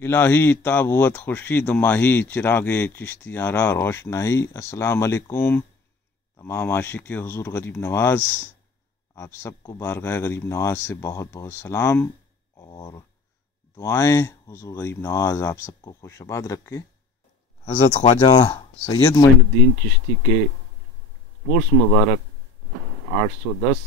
इलाही ताबुत खुर्शीद माही चिराग चिश्तियारा रोशनाई। अस्सलाम वालेकुम तमाम आशिक हुजूर गरीब नवाज़। आप सबको बारगाह गरीब नवाज़ से बहुत बहुत सलाम और दुआएँ। हुजूर गरीब नवाज़, आप सबको खुशबाद रखे। हज़रत ख्वाजा सैयद मोइनुद्दीन चिश्ती के उर्स मुबारक 810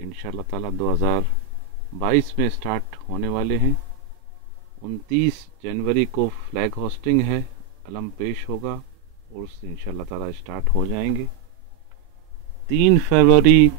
इन ताला 2022 में स्टार्ट होने वाले हैं। उनतीस जनवरी को फ्लैग होस्टिंग है अलम पेश होगा, और इन ताला स्टार्ट हो जाएँगे। तीन फरवरी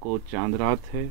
को चाँद रात है,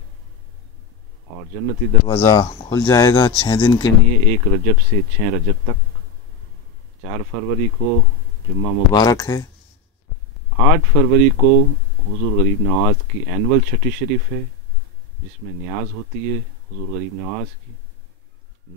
और जन्नती दरवाज़ा खुल जाएगा छः दिन के लिए, एक रजब से छः रजब तक। चार फरवरी को जुम्मा मुबारक है। आठ फरवरी को हुजूर गरीब नवाज़ की एनुअल छठी शरीफ है, जिसमें न्याज होती है हुजूर गरीब नवाज़ की।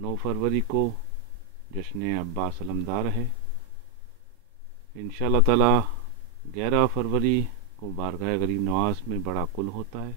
नौ फरवरी को जश्न अब्बास अलमदार है। इन ताला, ग्यारह फरवरी को बारगाह गरीब नवाज़ में बड़ा कुल होता है,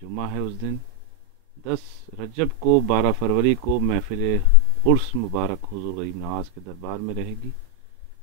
जुम्मा है उस दिन। दस रजब को, बारह फरवरी को महफिल उर्स मुबारक हुजूर गरीब नवाज़ के दरबार में रहेगी।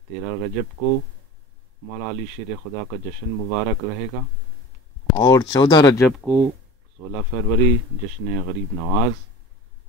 तेरह रजब को मौला अली शेर खुदा का जश्न मुबारक रहेगा। और चौदह रजब को सोलह फरवरी जश्न गरीब नवाज़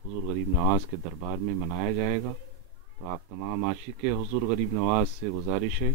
हुजूर गरीब नवाज़ के दरबार में मनाया जाएगा। तो आप तमाम आशिक हुजूर गरीब नवाज़ से गुजारिश है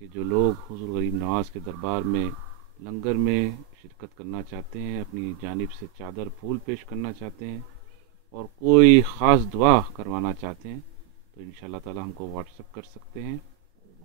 कि जो लोग हुजूर गरीब नवाज़ के दरबार में, लंगर में शिरकत करना चाहते हैं, अपनी जानब से चादर फूल पेश करना चाहते हैं और कोई ख़ास दुआ करवाना चाहते हैं तो इन ताला हमको व्हाट्सअप कर सकते हैं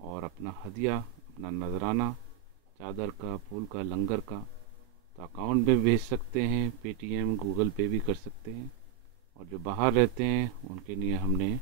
और अपना हदिया, अपना नजराना, चादर का, फूल का, लंगर का तो अकाउंट में भेज सकते हैं, पेटीएम, गूगल पे भी कर सकते हैं। और जो बाहर रहते हैं, उनके लिए हमने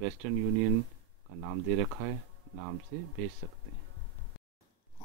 वेस्टर्न यूनियन का नाम दे रखा है, नाम से भेज सकते हैं।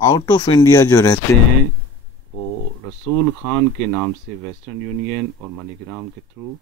आउट ऑफ़ इंडिया जो रहते हैं, वो रसूल ख़ान के नाम से वेस्टर्न यूनियन और मनीग्राम के थ्रू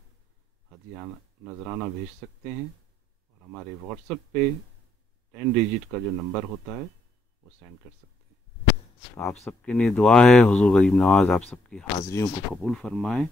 हदिया नजराना भेज सकते हैं। और हमारे व्हाट्सएप पे टेन डिजिट का जो नंबर होता है, वो सेंड कर सकते हैं। तो आप सबके लिए दुआ है, हुजूर गरीब नवाज़, आप सबकी हाज़िरियों को कबूल फरमाएँ।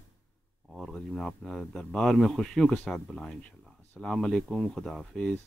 और गरीब अपना दरबार में खुशियों के साथ बुलाएँ इंशाल्लाह। अस्सलाम वालेकुम खुदा हाफिज़।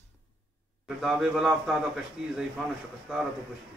कश्ती ज़ईफ़ान शकस्तार तो कश्ती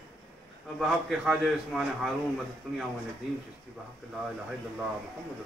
के ख्वाजा हारून मदद दुनिया दीन चिश्ती बहक ला इलाहा इल्लल्लाह मुहम्मद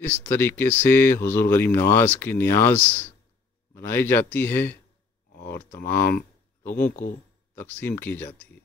इस तरीके से हुजूर गरीब नवाज़ की न्याज बनाई जाती है और तमाम लोगों को तकसीम की जाती है।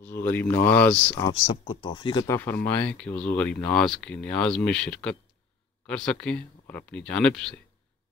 हजू गरीब नवाज़, आप सबको तोफ़ी अता फ़रमाएँ कि हजू गरीब नवाज़ की न्याज में शिरकत कर सकें और अपनी जानब से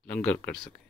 लंगर कर सकें।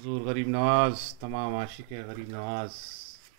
हजूर गरीब नवाज़, तमाम आशिक गरीब नवाज़।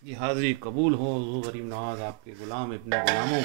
की हाज़िरी कबूल हो, हजूर गरीब नवाज़, आपके ग़ुलाम अपने ग़ुलामों।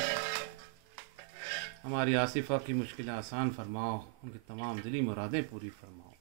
हमारी आसिफ़ा की मुश्किलें आसान फरमाओ, उनकी तमाम दिली मुरादें पूरी फरमाओ।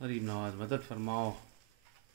गरीब नवाज़, मदद फरमाओ।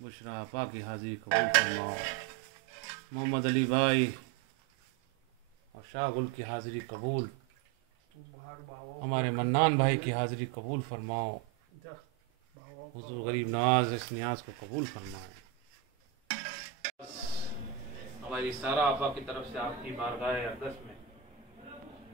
बुशरा आपा की हाज़िरी कबूल फरमाओ। मोहम्मद अली भाई, और शाह गुल की हाज़िरी कबूल। हमारे मन्नान भाई की हाज़िरी कबूल फरमाओ। हजूर गरीब नवाज़ इस न्याज को कबूल फरमाए। हमारी सारा आपा की तरफ़ से आपकी बारगाह अकदस में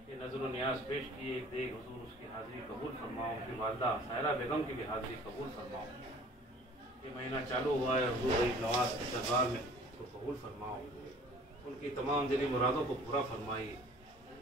ये नज़र न्याज पेश किए देख हजूर उसकी हाज़िरी कबूल फरमाओ उनकी वालदा सायरा बेगम की भी हाज़िरी कबूल फरमाओ ये महीना चालू हुआ है, हजूर गरीब नवाज़ के दरबार में उसको कबूल फरमाओ उनकी तमाम दिली मुरादों को पूरा फरमाई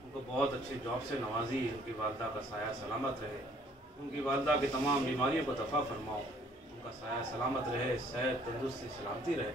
उनको बहुत अच्छी जॉब से नवाजी, उनकी वालदा का साया सलामत रहे। उनकी वालदा की तमाम बीमारियों को दफ़ा फरमाओ। उनका साया सलामत रहे सेहत तंदुरुस्ती सलामती रहे।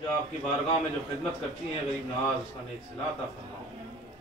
जो आपकी बारगाह में जो खिदमत करती हैं, गरीब नवाज़, उसका नेक सिलाता फरमाओ।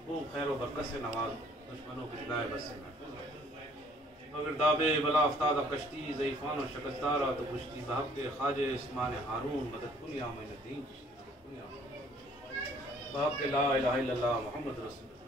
वो खैर बरकत से नवाज़, दुश्मनों की जुदाए बस से मगर दाबे बला आफ्ताद कश्ती, ज़ईफ़ान और शकस्तारा तो कुश्ती बहब के ख्वाज इस्मान हारून, मदद मैंने दीन के ला मोहम्मद रसूल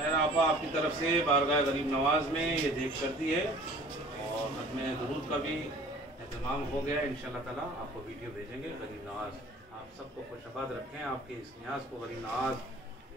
सैर आपा आपकी तरफ़ से बारगाह गरीब नवाज़ में ये देख कर दी है और खत्म दरूद का भी अहतमाम हो गया इन ताला। आपको वीडियो भेजेंगे, गरीब नवाज़। आप सबको खुशबाद रखें, आपके इस न्याज को गरीब नवाज़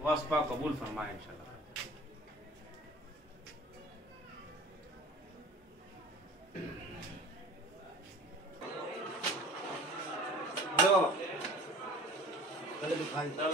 वास्पा कबूल फरमाएँ, इंशाल्लाह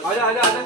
आजा आजा आजा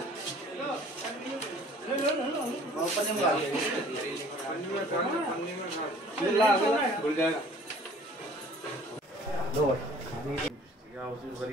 भूल जाएगा या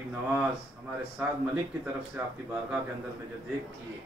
नवाज़ हमारे साथ मलिक की तरफ़ से आपकी बारगाह के अंदर में जो देख की है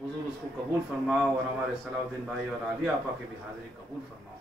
हुजूर उसको कबूल फरमाओ और हमारे सलाउद्दीन भाई और आलिया आपा के भी हाजिरी कबूल फरमाओ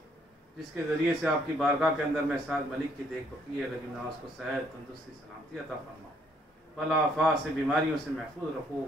जिसके ज़रिए से आपकी बारगाह के अंदर में साद मलिक की देख पकी है गरीब नवाज़ को सेहत तंदुरुस्ती सलामती अता फरमाओ बला आफा से बीमारियों से महफूज रखो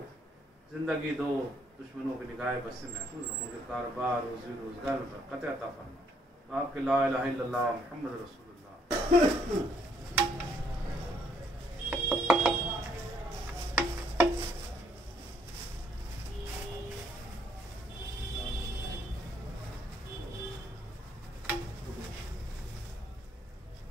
ज़िंदगी दो दुश्मनों की निगाह बस से महफूज रखो कि कारोबार, रोजी रोज़गार में बरकत अता फरमा। आपके ला इलाहा इल्लल्लाह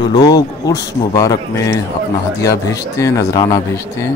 जो लोग उर्स मुबारक में अपना हदिया भेजते हैं नजराना भेजते हैं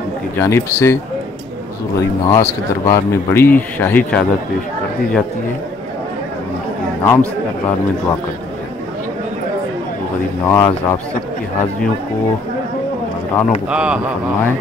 उनकी जानिब से गरीब नवाज़ के दरबार में बड़ी शाही चादर पेश कर दी जाती है उनके नाम से दरबार में दुआ कर दी जाती है। तो गरीब नवाज़ आप सबकी हाजिरियों को नजरानों को कबूल फरमाएँ।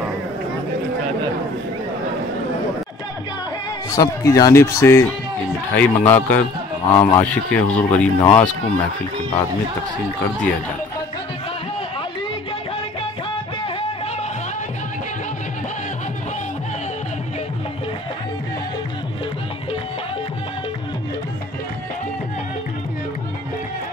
सबकी जानिब से ये मिठाई मंगाकर तमाम आशिक हजूर गरीब नवाज़ को महफिल के बाद में तकसीम कर दिया जाता है।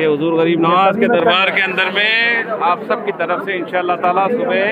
हजूर गरीब नवाज़ के दरबार के अंदर में आप सब की तरफ़ से इंशाल्लाह ताला सुबह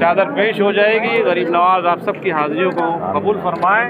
चादर पेश हो जाएगी। गरीब नवाज़ आप सब की हाजिरियों को कबूल फरमाएँ।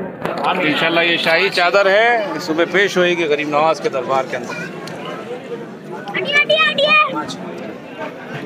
इंशाल्लाह ये शाही चादर है सुबह पेश होएगी गरीब नवाज़ के दरबार के अंदर।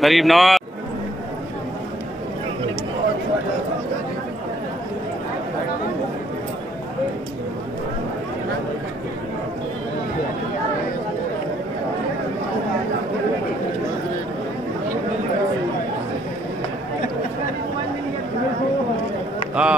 गरीब नवाज़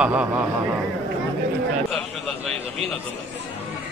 हाँ हाँ हाँ हाँ।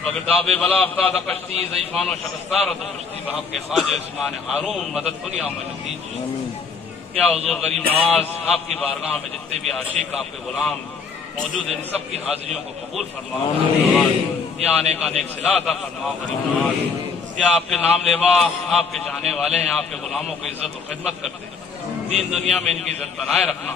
अगर दाबे बला अफ्ताद कश्ती ज़ईफान शकस्तार तो कश्ती बहक के खाज उस्मान हारून मदद दुनिया में दीजिए। क्या हुजूर गरीब नवाज़ आपकी बारगाह में जितने भी आशिक आपके गुलाम मौजूद हैं इन सब की हाजिरियों को कबूल फरमाओ। या आने का नेक सिला अता फरमाओ गरीब नवाज़। या आपके नाम लेवा आपके जाने वाले हैं आपके गुलामों की इज़्ज़त और खिदमत करते हैं। दीन दुनिया में इनकी इज़्ज़त बनाए रखना।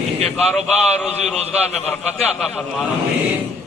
इनके कारोबार रोजी रोज़गार में बरकत आता फरमाना।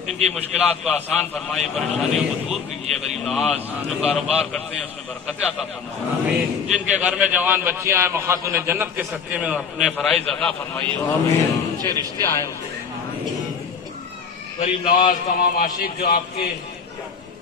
इनकी मुश्किल को आसान फरमाइए, परेशानियों को दूर कीजिए, गरीब नवाज़ जो कारोबार करते हैं, उसमें बरकत आता फरमाए। जिनके घर में जवान बच्चियाँ हैं मखातून जन्नत के सत्य में अपने फराइज अदा फरमाइए। उनसे रिश्ते आए गरीब नवाज़ तमाम आशिक जो आपके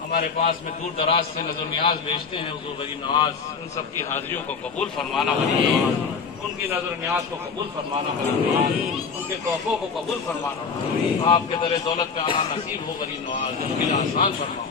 हमारे पास में दूर दराज से नज़र न्याज भेजते हैं, हजूर गरीब नवाज़ उन सबकी हाजिरियों को कबूल फरमाना। नवाज़ उनकी नज़र न्याज को कबूल फरमाना उनके तोहफों को कबूल फरमाना आपके दर दौलत पे आना नसीब हो, गरीब नवाज़ लिए आसान फरमाओ।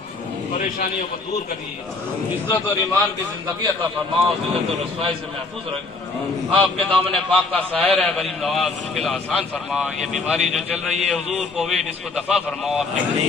परेशानियों को दूर करिए। इज़्ज़त और ईमान की ज़िंदगी अता फरमाओ जिल्लत और रसवाई से महफूज रखें। आपके दामन पाक का सायर है, गरीब नवाज़ लिए आसान फरमाओ। ये बीमारी जो चल रही है, हजूर, कोविड, इसको दफ़ा फरमाओ आपके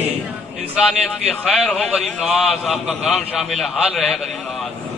इंसानियत की खैर हो, गरीब नवाज़। आपका काम शामिल है, हाल रहे, गरीब नवाज़।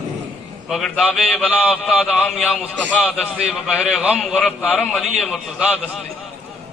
मगर दावे बला अफ्ताद आम या मुस्तफ़ा दस्ते बहरे गम, गरब तारम अली मुर्तजा दस्ते।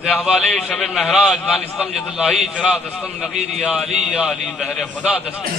हवाले शब महराज दानिस्तम जदुल्लाही चरा दस्तम नगीर या अली या अली बहरे खुदा दस्ते।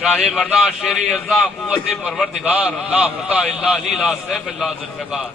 शाह मर्दा शेर अज्जा कुत परवरदिगार ला फता इल्ला अली ला सैफ इल्ला जुल्फिकार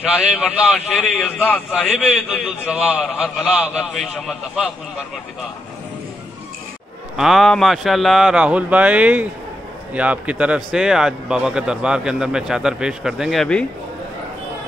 शाह मर्दा शेर यजदा साहिब दुल सवार, हर बला अगर पेश अमद दफ़ा कुन परवरदिगार। हाँ माशाल्लाह, राहुल भाई ये आपकी तरफ़ से आज बाबा के दरबार के अंदर में चादर पेश कर देंगे अभी।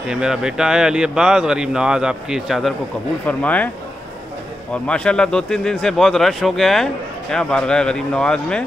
ये मेरा बेटा है अली अब्बास, गरीब नवाज़, आपकी इस चादर को कबूल फरमाएँ। और माशाल्लाह दो तीन दिन से बहुत रश हो गया है। क्या बारगाह गरीब नवाज़ में?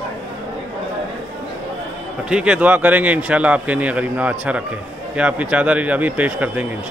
तो ठीक है, दुआ करेंगे इन आपके लिए गरीब नवाज़ अच्छा रखे। कि आपकी चादर अभी पेश कर देंगे इन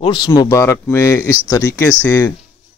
उर्स मुबारक में इस तरीके से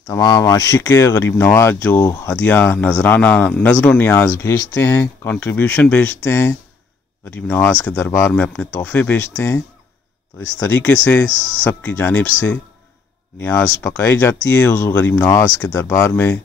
तमाम आशिक, गरीब नवाज़ जो हदिया नजराना नज़र न्याज भेजते हैं कंट्रीब्यूशन भेजते हैं, गरीब नवाज़ के दरबार में अपने तोहफे भेजते हैं। तो इस तरीके से, सबकी जानब से न्याज पकाई जाती है। हजूर गरीब नवाज़ के दरबार में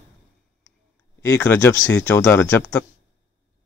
एक रजब से चौदह रजब तक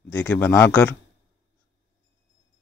दे के बनाकर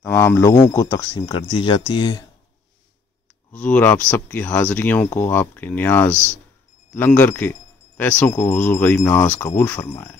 तमाम लोगों को तकसीम कर दी जाती है। हुजूर, आप सबकी हाज़रियों को आपके न्याज लंगर के पैसों को हजूर गरीब नवाज़ कबूल फरमाए।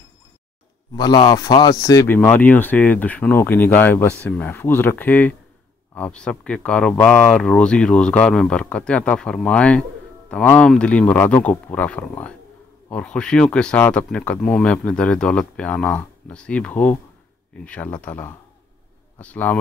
बला आफात से, बीमारियों से, दुश्मनों की निगाह बस से महफूज रखे। आप सबके कारोबार, रोज़ी रोज़गार में बरकतें अता फ़रमाएँ, तमाम दिली मुरादों को पूरा फरमाएँ। और ख़ुशियों के साथ अपने कदमों में अपने दर दौलत पे आना नसीब हो इन ताला। अस्सलाम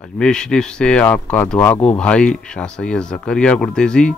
अजमेर शरीफ से आपका दुआगो भाई शाह सैद ज़करिया गुरदेज़ी।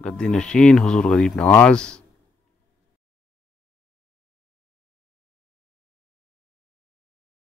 गद्दी नशीन हजूर गरीब नवाज़।